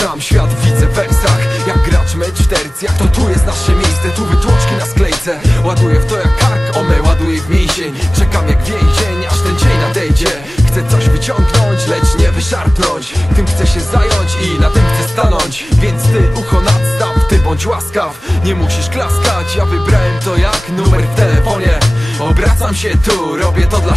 Sam świat widzę w wersach Jak gracz mecz w tercjach To tu jest nasze miejsce, tu wytłoczki na sklejce. Ładuję w to jak kark, ome ładuję w mięsień. Czekam jak więzień, aż ten dzień nadejdzie. Chcę coś wyciągnąć, lecz nie wyszarpnąć. Tym chcę się zająć i na tym chcę stanąć. Więc ty ucho nadstaw, ty bądź łaskaw. Nie musisz klaskać, ja wybrałem to jak numer w telefonie. Obracam się tu, robię to dla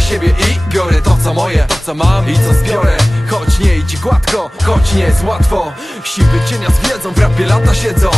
siebie i biorę to co moje, to co mam i co zbiorę Choć nie idzie gładko, choć nie jest łatwo. Siwy cienia z wiedzą, w rapie lata siedzą.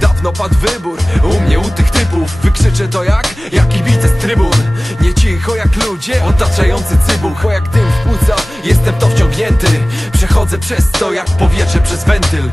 Dawno padł wybór, u mnie, u tych typów. Wykrzyczę to jak, jak kibice z trybun. Nie cicho jak ludzie, otaczający cybuch. Bo jak dym w płuca, jestem to wciągnięty. Przechodzę przez to jak powietrze przez wentyl.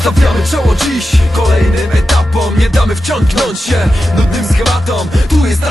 Stawiamy czoło dziś kolejnym etapom. Nie damy wciągnąć się nudnym schematom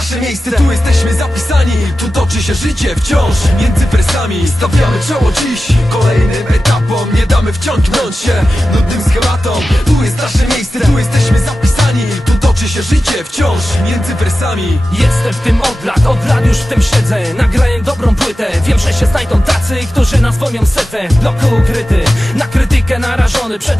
nasze miejsce, tu jesteśmy zapisani. Tu toczy się życie wciąż między wersami Stawiamy czoło dziś kolejnym etapom. Nie damy wciągnąć się nudnym schematom. Tu jest nasze miejsce, tu jesteśmy zapisani. Tu toczy się życie wciąż między wersami. Jestem w tym od lat, od lat już w tym siedzę. Nagraję dobrą płytę, wiem, że się znajdą tacy Którzy nazwą setę w bloku ukryty Na krytykę narażony, przed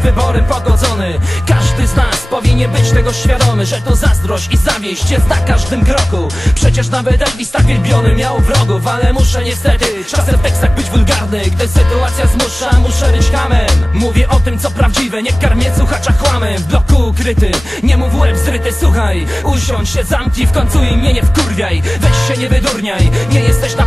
wyborem pogodzony. Każdy z nas powinien być tego świadomy Że to zazdrość i zawieść jest na każdym kroku. Przecież nawet Elvis tak wielbiony miał wrogów Ale muszę niestety czasem w tekstach być wulgarny Gdy sytuacja zmusza, muszę być hamem Mówię o tym co prawdziwe, nie karmię słuchacza chłamem W bloku ukryty, nie mów łeb zryty, słuchaj. Usiądź się, zamknij w końcu i mnie nie wkurwiaj. Weź się nie wydurniaj, nie jesteś na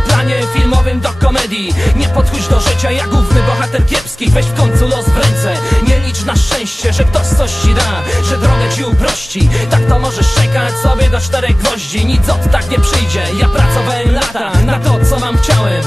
planie filmowym do komedii. Nie podchódź do życia jak główny bohater kiepski Weź w końcu los w ręce, nie licz na szczęście Że ktoś coś ci da, że drogę ci uprości. Tak to możesz czekać sobie do czterech gwoździ. Nic od tak nie przyjdzie, ja pracowałem lata Na to co mam chciałem,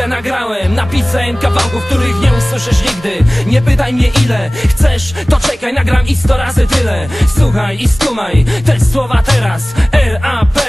te nagrałem. Napisałem kawałków, których nie usłyszysz nigdy Nie pytaj mnie ile chcesz, to czekaj Nagram i sto razy tyle Słuchaj i skumaj te słowa teraz R.A.P.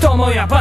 To moja pasja